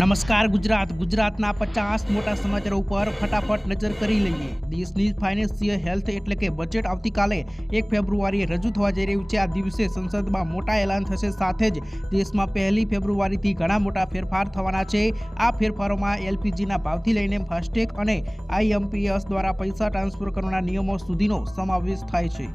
નમસ્કાર ગુજરાત. ગુજરાતના પચાસ મોટા સમાચારો ઉપર ફટાફટ નજર કરી લઈએ. દેશની ફાઇનાન્સિયલ હેલ્થ એટલે કે બજેટ આવતીકાલે એક ફેબ્રુઆરીએ રજૂ થવા જઈ રહ્યું છે. આ દિવસે સંસદમાં મોટા એલાન થશે. સાથે જ દેશમાં પહેલી ફેબ્રુઆરીથી ઘણા મોટા ફેરફાર થવાના છે. આ ફેરફારોમાં એલપીજીના ભાવથી લઈને ફાસ્ટેગ અને આઈએમપીએસ દ્વારા પૈસા ટ્રાન્સફર કરવાના નિયમો સુધીનો સમાવેશ થાય છે.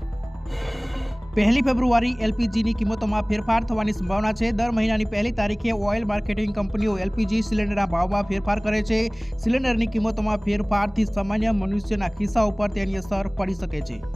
પહેલી ફેબ્રુઆરી એલપીજીની કિંમતોમાં ફેરફાર થવાની સંભાવના છે. દર મહિનાની પહેલી તારીખે ઓઇલ માર્કેટિંગ કંપનીઓ એલપીજી સિલિન્ડરના ભાવમાં ફેરફાર કરે છે. સિલિન્ડરની કિંમતોમાં ફેરફારથી સામાન્ય મનુષ્યના ખિસ્સા ઉપર તેની અસર પડી શકે છે.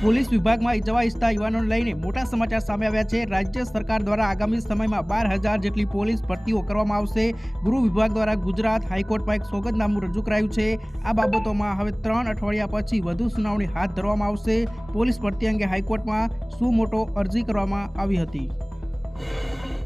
પોલીસ વિભાગમાં જવા ઇચ્છતા યુવાનોને લઈને મોટા સમાચાર સામે આવ્યા છે. રાજ્ય સરકાર દ્વારા આગામી સમયમાં બાર હજાર જેટલી પોલીસ ભરતીઓ કરવામાં આવશે. ગૃહ વિભાગ દ્વારા ગુજરાત હાઈકોર્ટમાં એક સોગંદનામું રજૂ કરાયું છે. આ બાબતોમાં હવે ત્રણ અઠવાડિયા પછી વધુ સુનાવણી હાથ ધરવામાં આવશે. પોલીસ ભરતી અંગે હાઈકોર્ટમાં શું મોટો અરજી કરવામાં આવી હતી.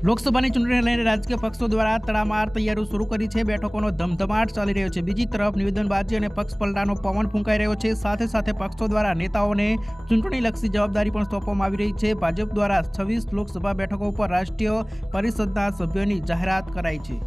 લોકસભાની ચૂંટણીને લઈને રાજકીય પક્ષો દ્વારા તડામાર તૈયારીઓ શરૂ કરી છે. બેઠકોનો ધમધમાટ ચાલી રહ્યો છે. બીજી તરફ નિવેદનબાજી અને પક્ષ પલટાનો પવન ફૂંકાઈ રહ્યો છે. સાથે સાથે પક્ષો દ્વારા નેતાઓને ચૂંટણીલક્ષી જવાબદારી પણ સોંપવામાં આવી રહી છે. ભાજપ દ્વારા છવ્વીસ લોકસભા બેઠકો ઉપર રાષ્ટ્રીય પરિષદના સભ્યોની જાહેરાત કરાઈ છે.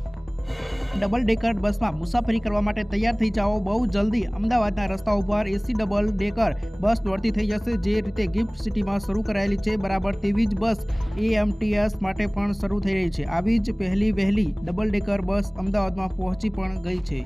ડબલ ડેકર બસમાં મુસાફરી કરવા માટે તૈયાર થઈ જાઓ. બહુ જલ્દી અમદાવાદના રસ્તા ઉપર એસી ડબલ ડેકર બસ દોડતી થઈ જશે, જે રીતે ગિફ્ટ સિટીમાં શરૂ કરાયેલી છે. બરાબર તેવી જ બસ એએમટીએસ માટે પણ શરૂ થઈ રહી છે. આવી જ પહેલી વહેલી ડબલ ડેકર બસ અમદાવાદમાં પહોંચી પણ ગઈ છે.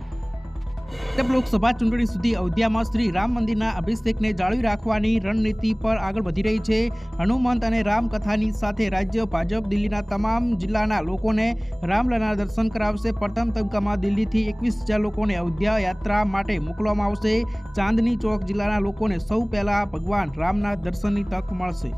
ભાજપ લોકસભા ચૂંટણી સુધી અયોધ્યામાં શ્રી રામ મંદિરના અભિષેકને જાળવી રાખવાની રણનીતિ પર આગળ વધી રહી છે. હનુમંત અને રામકથાની સાથે રાજ્ય ભાજપ દિલ્હીના તમામ જિલ્લાના લોકોને રામલલાના દર્શન કરાવશે. પ્રથમ તબક્કામાં દિલ્હીથી એકવીસ હજાર લોકોને અયોધ્યા યાત્રા માટે મોકલવામાં આવશે. ચાંદની ચોક જિલ્લાના લોકોને સૌ પહેલા ભગવાન રામના દર્શનની તક મળશે.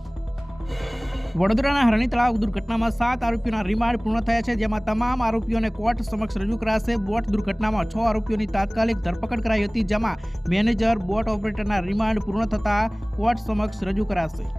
વડોદરાના હરણી તળાવ દુર્ઘટનામાં સાત આરોપીઓના રિમાન્ડ પૂર્ણ થયા છે, જેમાં તમામ આરોપીઓને કોર્ટ સમક્ષ રજૂ કરાશે. બોટ દુર્ઘટનામાં છ આરોપીઓની તાત્કાલિક ધરપકડ કરાઈ હતી, જેમાં મેનેજર, બોટ ઓપરેટરના રિમાન્ડ પૂર્ણ થતાં કોર્ટ સમક્ષ રજૂ કરાશે.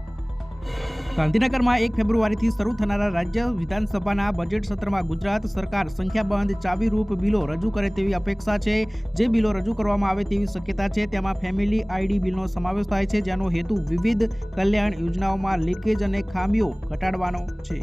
ગાંધીનગરમાં એક ફેબ્રુઆરીથી શરૂ થનારા રાજ્ય વિધાનસભાના બજેટ સત્રમાં ગુજરાત સરકાર સંખ્યાબંધ ચાવીરૂપ બિલો રજૂ કરે તેવી અપેક્ષા છે. જે બિલો રજૂ કરવામાં આવે તેવી શક્યતા છે. તેમાં ફેમિલી આઈડી બિલનો સમાવેશ થાય છે, જેનો હેતુ વિવિધ કલ્યાણ યોજનાઓમાં લીકેજ અને ખામીઓ ઘટાડવાનો છે.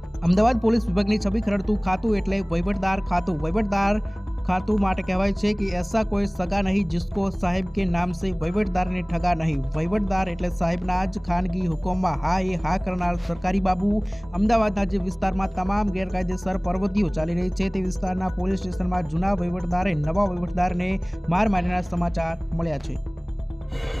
અમદાવાદ પોલીસ વિભાગની છબી ખરડતું ખાતું એટલે વહીવટદાર ખાતું. વહીવટદાર ખાતું માટે કહેવાય છે કે એસા કોઈ સગા નહીં જિસ્કો સાહેબ કે નામ સે વહીવટદારને ઠગા નહીં. વહીવટદાર એટલે સાહેબના જ ખાનગી હુકમમાં હા એ હા કરનાર સરકારી બાબુ. અમદાવાદના જે વિસ્તારમાં તમામ ગેરકાયદેસર પ્રવૃત્તિઓ ચાલી રહી છે તે વિસ્તારના પોલીસ સ્ટેશનમાં જૂના વહીવટદારે નવા વહીવટદારને માર માર્યાના સમાચાર મળ્યા છે.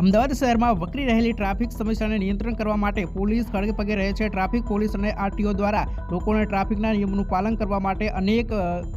અમદાવાદ શહેરમાં વકરી રહેલી ટ્રાફિક સમસ્યાને નિયંત્રણ કરવા માટે પોલીસ ખડગે પગે રહે છે. ટ્રાફિક પોલીસ અને આરટીઓ દ્વારા લોકોને ટ્રાફિકના નિયમોનું પાલન કરવા માટે અનેક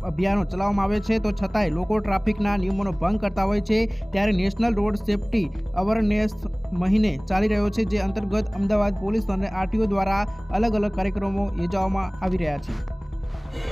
અભિયાનો ચલાવવામાં આવે છે. તો છતાંય લોકો ટ્રાફિકના નિયમોનો ભંગ કરતા હોય છે. ત્યારે નેશનલ રોડ સેફટી અવેરનેસ મહિને ચાલી રહ્યો છે, જે અંતર્ગત અમદાવાદ પોલીસ અને આરટીઓ દ્વારા અલગ અલગ કાર્યક્રમો યોજવામાં આવી રહ્યા છે.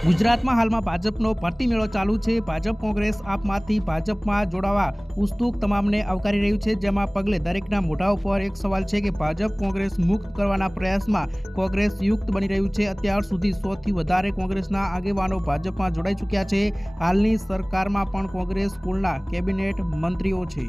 ગુજરાતમાં હાલમાં ભાજપનો ભરતી મેળો ચાલુ છે. ભાજપ કોંગ્રેસ આપમાંથી ભાજપમાં જોડાવા ઉત્સુક તમામને આવકારી રહ્યું છે. જેમાં પગલે દરેકના મોઢા ઉપર એક સવાલ છે કે ભાજપ કોંગ્રેસ મુક્ત કરવાના પ્રયાસમાં કોંગ્રેસ યુક્ત બની રહ્યું છે. અત્યાર સુધી સોથી વધારે કોંગ્રેસના આગેવાનો ભાજપમાં જોડાઈ ચૂક્યા છે. હાલની સરકારમાં પણ કોંગ્રેસ કુલના કેબિનેટ મંત્રીઓ છે.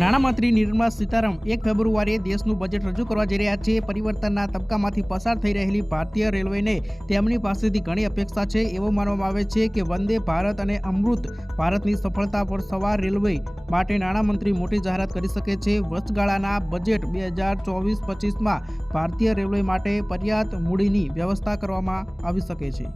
નાણામંત્રી નિર્મલા સીતારામ એક ફેબ્રુઆરીએ દેશનું બજેટ રજૂ કરવા જઈ રહ્યા છે. પરિવર્તનના તબક્કામાંથી પસાર થઈ રહેલી ભારતીય રેલવેને તેમની પાસેથી ઘણી અપેક્ષા છે. એવું માનવામાં આવે છે કે વંદે ભારત અને અમૃત ભારતની સફળતા પર સવાર રેલવે માટે નાણામંત્રી મોટી જાહેરાત કરી શકે છે. વર્ષગાળાના બજેટ બે હજાર ચોવીસ પચીસમાં ભારતીય રેલવે માટે પર્યાપ્ત મૂડીની વ્યવસ્થા કરવામાં આવી શકે છે.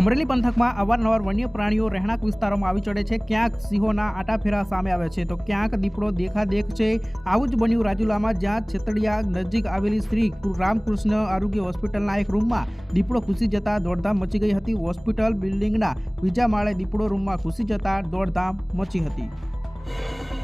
અમરેલી પંથકમાં અવારનવાર વન્ય પ્રાણીઓ રહેણાંક વિસ્તારોમાં આવી ચડે છે. ક્યાંક સિંહોના આટાફેરા સામે આવે છે તો ક્યાંક દીપડો દેખાદેખ છે. આવું જ બન્યું રાજુલામાં, જ્યાં છેતડિયા નજીક આવેલી શ્રી રામકૃષ્ણ આરોગ્ય હોસ્પિટલના એક રૂમમાં દીપડો ઘૂસી જતા દોડધામ મચી ગઈ હતી. હોસ્પિટલ બિલ્ડિંગના બીજા માળે દીપડો રૂમમાં ઘૂસી જતા દોડધામ મચી હતી.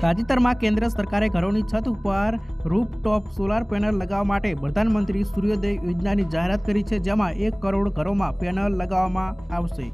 તાજેતરમાં કેન્દ્ર સરકારે ઘરોની છત ઉપર રૂફટોપ સોલાર પેનલ લગાવવા માટે પ્રધાનમંત્રી સૂર્યોદય યોજનાની જાહેરાત કરી છે, જેમાં એક કરોડ ઘરોમાં પેનલ લગાવવામાં આવશે.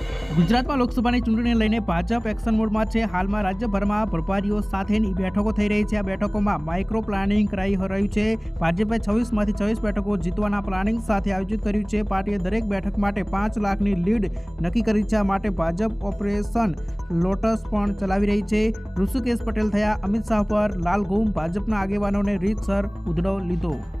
ગુજરાતમાં લોકસભાની ચૂંટણીને લઈને ભાજપ એક્શન મોડમાં છે. હાલમાં રાજ્યભરમાં પ્રભારીઓ સાથેની બેઠકો થઈ રહી છે. આ બેઠકોમાં માઇક્રો પ્લાનિંગ કરાઈ રહ્યું છે. ભાજપે છવ્વીસમાંથી છવ્વીસ બેઠકો જીતવાના પ્લાનિંગ સાથે આયોજિત કર્યું છે. પાર્ટીએ દરેક બેઠક માટે પાંચ લાખની લીડ નક્કી કરી છે. આ માટે ભાજપ ઓપરેશન લોટસ પણ ચલાવી રહી છે. ઋષિકેશ પટેલ થયા અમિત શાહ પર લાલ ઘૂમ ભાજપના આગેવાનોને રીતસર ઉધડો લીધો.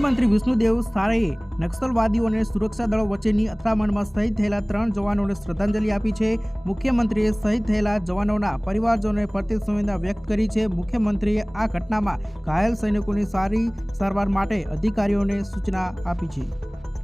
મંત્રી વિષ્ણુદેવ સારેએ નક્સલવાદીઓ અને સુરક્ષા દળો વચ્ચેની અથડામણમાં શહીદ થયેલા ત્રણ જવાનોને શ્રદ્ધાંજલિ આપી છે. મુખ્યમંત્રીએ શહીદ થયેલા જવાનોના પરિવારજનોને પ્રત્યે સંવેદના વ્યક્ત કરી છે. મુખ્યમંત્રીએ આ ઘટનામાં ઘાયલ સૈનિકોની સારી સારવાર માટે અધિકારીઓને સૂચના આપી છે.